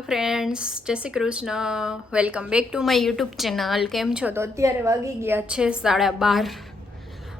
Friends Jai Shri Krishna. Welcome back to my YouTube channel કેમ છો? તો અત્યારે વાગી ગયા છે સાડા બાર.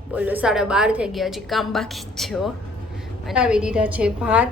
બોલો, સાડા બાર થઈ ગયા હજી કામ બાકી જ છો આવી દીધા છે ભાત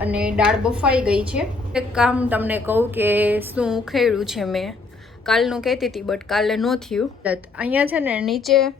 અને દાળ બફાઈ ગઈ છે. એક કામ તમને કહું કે શું ઉખેડ્યું છે મેં. કાલનું કહેતી હતી બટ કાલે ન થયું. અહીંયા છે ને નીચે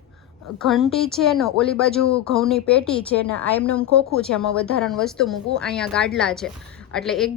ઘંટી છે ને ઓલી બાજુ ઘઉંની પેટી છે ને આ એમનું ખોખું છે. એમાં વધારાની વસ્તુ મૂકું. અહીંયા ગાડલા છે. એટલે એક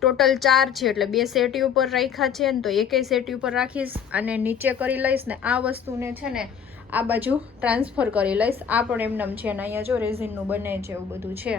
ટોટલ ચાર છે, એટલે બે સેટી ઉપર રાખ્યા છે ને તો એકેય સેટી ઉપર રાખીશ અને નીચે કરી લઈશ ને આ વસ્તુને છે ને આ બાજુ ટ્રાન્સફર કરી લઈશ. આ પણ એમનેમ છે ને અહીંયા જો રેઝિનનું બને છે એવું બધું છે.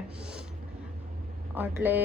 એટલે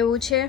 એવું છે.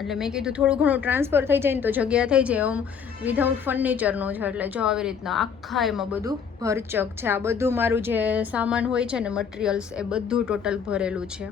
એટલે મેં કીધું થોડું ઘણું ટ્રાન્સફર થઈ જાય ને તો જગ્યા થઈ જાય. આમ વિધાઉટ ફર્નિચરનું છે એટલે જો આવી રીતના આખા એમાં બધું ભરચક છે. આ બધું મારું જે સામાન હોય છે ને મટીરિયલ્સ એ બધું ટોટલ ભરેલું છે.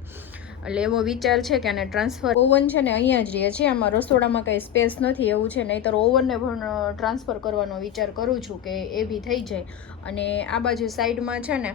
એટલે એવો વિચાર છે કે આને ટ્રાન્સફર ઓવન છે ને, અહીંયા જ રહે છે. આમાં રસોડામાં કંઈ સ્પેસ નથી, એવું છે. નહીંતર ઓવનને પણ ટ્રાન્સફર કરવાનો વિચાર કરું છું કે એ બી થઈ જાય. અને આ બાજુ સાઈડમાં છે ને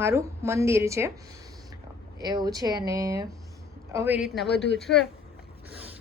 મારું મંદિર છે. એવું છે અને આવી રીતના બધું છે.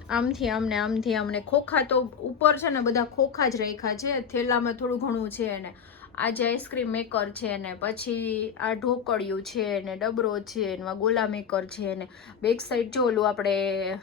આમથી આમને આમથી આમને ખોખા તો ઉપર છે ને બધા ખોખા જ રાખ્યા છે. થેલામાં થોડું ઘણું છે ને. આ જે આઈસ્ક્રીમ મેકર છે ને, પછી આ ઢોકળિયું છે ને, ડબરો છે ને ગોલા મેકર છે ને. બેક સાઈડ જો ઓલું આપણે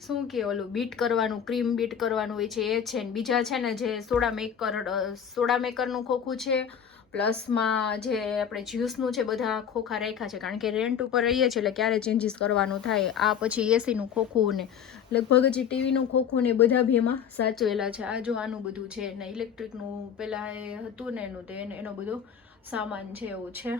શું કે ઓલું બીટ કરવાનું, ક્રીમ બીટ કરવાનું હોય છે, એ છે ને. બીજા છે ને જે સોડા મેકર સોડા મેકરનું ખોખું છે પ્લસમાં જે આપણે જ્યુસનું છે બધા ખોખા રાખ્યા છે, કારણ કે રેન્ટ ઉપર રહીએ છીએ એટલે ક્યારે ચેન્જીસ કરવાનું થાય, આ પછી એસીનું ખોખું ને લગભગ જે ટીવીનું ખોખું ને બધા બી એમાં સાચવેલા છે. આ જો આનું બધું છે ને ઇલેક્ટ્રિકનું પહેલાં એ હતું ને એનું તે એનો બધો સામાન છે એવું છે.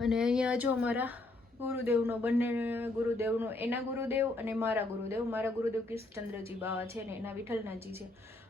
અને અહીંયા જો મારા ગુરુદેવનો, બંને ગુરુદેવનો, એના ગુરુદેવ અને મારા ગુરુદેવ. મારા ગુરુદેવ કૃષ્ણચંદ્રજી બાવા છે ને એના વિઠ્ઠલનાથજી છે.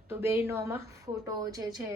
તો બેયનો આમાં ફોટો જે છે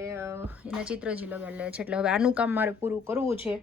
એના ચિત્રજી લગાડેલા છે. એટલે હવે આનું કામ મારે પૂરું કરવું છે,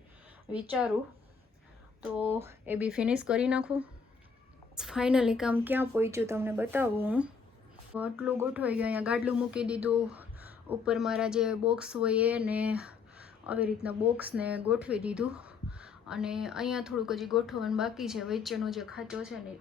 વિચારું. તો એ બી ફિનિશ કરી નાખું. ફાઇનલી કામ ક્યાં પહોંચ્યું તમને બતાવું હું. આટલું ગોઠવાઈ ગયું, અહીંયા ગાડલું મૂકી દીધું. ઉપર મારા જે બોક્સ હોય એને આવી રીતના બોક્સને ગોઠવી દીધું. અને અહીંયા થોડુંક હજી ગોઠવણ બાકી છે, વચ્ચેનો જે ખાંચો છે ને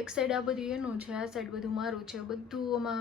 એક સાઈડ આ બધું એનું છે, આ સાઈડ બધું મારું છે, બધું આમાં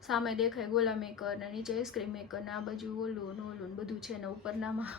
સામે દેખાય, ગોલા મેકર ને નીચે આઈસ્ક્રીમ મેકર ને આ બાજુ ઓલું ને ઓલું બધું છે ને ઉપરનામાં.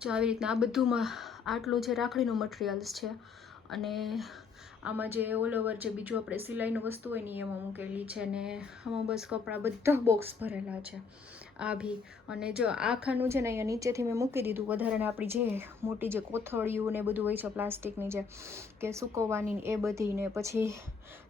જો આવી રીતના આ બધુંમાં આટલું છે રાખડીનું મટીરિયલ્સ છે અને આમાં જે ઓલ ઓવર જે બીજું આપણે સિલાઈનું વસ્તુ હોય ને એમાં મૂકેલી છે ને આમાં બસ કપડાં બધા બોક્સ ભરેલા છે. આ ભી અને જો આ ખાનું છે ને અહીંયા નીચેથી મેં મૂકી દીધું. વધારાને આપણી જે મોટી જે કોથળીઓ ને બધું હોય છે પ્લાસ્ટિકની જે કે સુકવવાની એ બધી ને પછી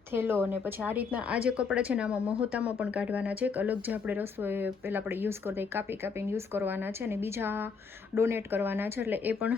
થેલો ને પછી આ રીતના આ જે કપડાં છે ને આમાં મહોતામાં પણ કાઢવાના છે. એક અલગ જે આપણે રસોઈ પહેલાં આપણે યુઝ કરતા કાપી કાપીને યુઝ કરવાના છે ને બીજા ડોનેટ કરવાના છે, એટલે એ પણ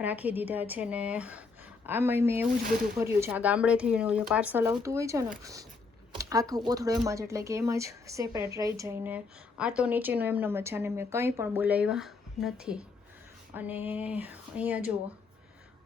રાખી દીધા છે ને. આમાં મેં એવું જ બધું કર્યું છે. આ ગામડેથી જે પાર્સલ આવતું હોય છે ને આખું કોથળો એમાં જ, એટલે કે એમાં જ સેપરેટ રહી જાય ને આ તો નીચેનું છે અને મેં કંઈ પણ બોલાવ્યા નથી. અને અહીંયા જુઓ,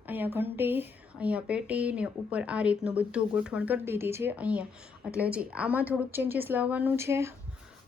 અહીંયા ઘંટી, અહીંયા પેટી ને ઉપર આ રીતનું બધું ગોઠવણ કરી દીધી છે અહીંયા. એટલે હજી આમાં થોડુંક ચેન્જીસ લાવવાનું છે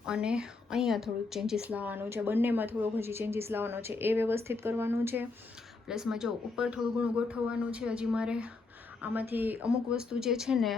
અને અહીંયા થોડુંક ચેન્જીસ લાવવાનું છે. બંનેમાં થોડુંક હજી ચેન્જીસ લાવવાનો છે. એ વ્યવસ્થિત કરવાનું છે. પ્લસમાં જો, ઉપર થોડું ઘણું ગોઠવવાનું છે. હજી મારે આમાંથી અમુક વસ્તુ જે છે ને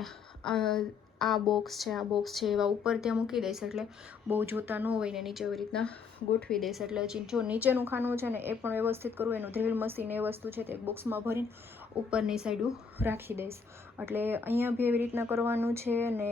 આ બોક્સ છે, આ બોક્સ છે એવા ઉપર ત્યાં મૂકી દઈશ એટલે બહુ જોતા ન હોય ને નીચે એવી રીતના ગોઠવી દઈશ. એટલે જો નીચેનું ખાનું છે ને એ પણ વ્યવસ્થિત કરવું, એનું ડ્રીલ મશીન એ વસ્તુ છે તે બોક્સમાં ભરીને ઉપરની સાઈડ રાખી દઈશ. એટલે અહીંયા બી એવી રીતના કરવાનું છે ને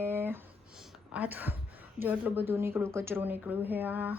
આ તો જો એટલું બધું નીકળ્યું, કચરું નીકળ્યું હે આ.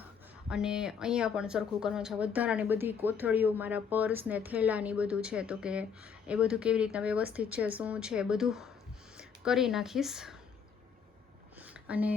અને અહીંયા પણ સરખું કરવાનું છે. વધારાની બધી કોથળીઓ, મારા પર્સ ને થેલાની બધું છે તો કે એ બધું કેવી રીતના વ્યવસ્થિત છે, શું છે બધું કરી નાખીશ. અને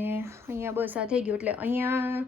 અહીંયા બસ આ થઈ ગયું. એટલે અહીંયા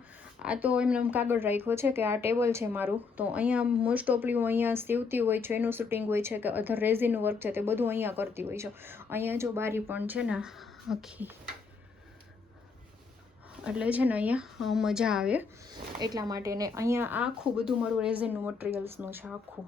આ તો એમને એમ કાગળ રાખ્યો છે કે આ ટેબલ છે મારું. તો અહીંયા મોસ્ટ ઓફલી હું અહીંયા સીવતી હોય છે, એનું શૂટિંગ હોય છે કે અધર રેઝીનું વર્ક છે તે બધું અહીંયા કરતી હોય છે. અહીંયા જો બારી પણ છે ને, આખી. એટલે છે ને અહીંયા મજા આવે એટલા માટે ને અહીંયા આખું બધું મારું રેઝિનનું મટીરિયલ્સનું છે, આખું.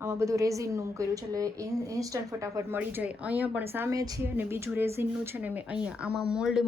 આમાં બધું રેઝિનનું કર્યું છે, એટલે ઇન્સ્ટન્ટ ફટાફટ મળી જાય. અહીંયા પણ સામે છે અને બીજું રેઝિનનું છે ને મેં અહીંયા, આમાં મોલ્ડ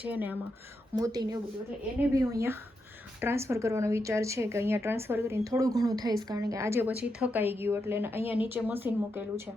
છે ને આમાં મોતીને એવું બધું. એટલે એને બી હું અહીંયા ટ્રાન્સફર કરવાનો વિચાર છે કે અહીંયા ટ્રાન્સફર કરીને થોડું ઘણું થઈશ, કારણ કે આજે પછી થકાઈ ગયું એટલે અહીંયા નીચે મશીન મૂકેલું છે.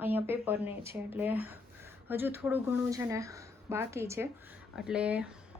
અહીંયા પેપરને છે, એટલે હજુ થોડું ઘણું છે ને બાકી છે. એટલે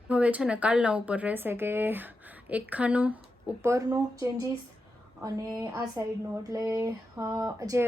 હવે છે ને કાલના ઉપર રહેશે કે એક ખાનું ઉપરનું ચેન્જીસ અને આ સાઈડનું એટલે જે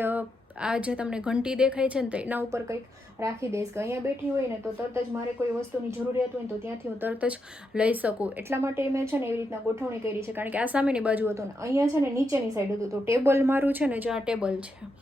આ જે તમને ઘંટી દેખાય છે ને તો એના ઉપર કંઈક રાખી દઈશ. કે અહીંયા બેઠી હોય ને તો તરત જ મારે કોઈ વસ્તુની જરૂરિયાત હોય ને તો ત્યાંથી હું તરત જ લઈ શકું. એટલા માટે મેં છે ને એવી રીતના ગોઠવણી કરી છે. કારણ કે આ સામેની બાજુ હતું ને, અહીંયા છે ને નીચેની સાઈડ હતું. તો ટેબલ મારું છે ને, જે આ ટેબલ છે.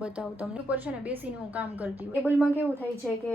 બતાવું તમને. ઉપર છે ને બેસીને હું કામ કરતી હોય. ટેબલમાં કેવું થાય છે કે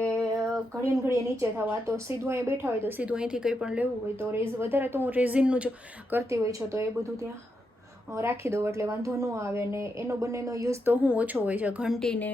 ઘડીને ઘડીએ નીચે થવા તો સીધું અહીંયા બેઠા હોય તો સીધું અહીંથી કંઈ પણ લેવું હોય તો રેઝ વધારે તો હું રેઝિનનું જ કરતી હોય છે. તો એ બધું ત્યાં રાખી દઉં એટલે વાંધો ન આવે ને એનો બંનેનો યુઝ તો હું ઓછો હોય છે ઘંટીને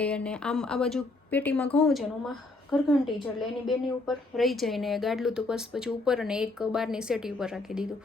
એ અને આમ આ બાજુ પેટીમાં ઘઉં છે ને એમાં ઘરઘંટી છે એટલે એની બેની ઉપર રહી જાય ને ગાડલું તો બસ પછી ઉપર અને એક બારની સેટી ઉપર રાખી દીધું.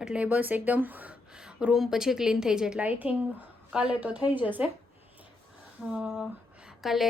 એટલે બસ એકદમ રૂમ પછી ક્લીન થઈ જાય એટલે આઈ થિંક કાલે તો થઈ જશે. કાલે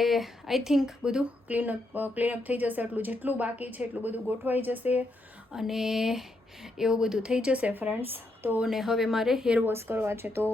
આઈ થિંક બધું ક્લીનઅપ ક્લીનઅપ થઈ જશે એટલું જેટલું બાકી છે એટલું બધું ગોઠવાઈ જશે અને એવું બધું થઈ જશે, ફ્રેન્ડ્સ. તો ને હવે મારે હેર વોશ કરવા છે. તો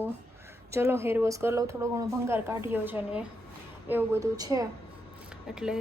ચલો હેર વોશ કરી લઉં. થોડો ઘણો ભંગાર કાઢ્યો છે ને એવું બધું છે. એટલે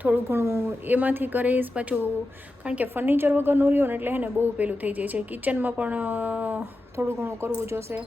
થોડું ઘણું એમાંથી કરીશ પાછું. કારણ કે ફર્નિચર વગરનું રહ્યું ને એટલે હે ને બહુ પેલું થઈ જાય છે. કિચનમાં પણ થોડું ઘણું કરવું જોશે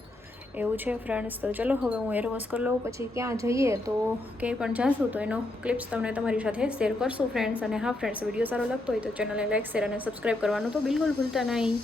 એવું છે ફ્રેન્ડ્સ તો ચલો હવે હું હેર વોશ કરી લઉં. પછી ક્યાં જઈએ તો ક્યાંય પણ જાશું તો એનો ક્લિપ્સ તમને તમારી સાથે શેર કરશું ફ્રેન્ડ્સ અને હા ફ્રેન્ડ્સ વીડિયો સારો લાગતો હોય તો ચેનલને લાઈક શેર અને સબસ્ક્રાઈબ કરવાનું તો બિલકુલ ભૂલતા નહીં.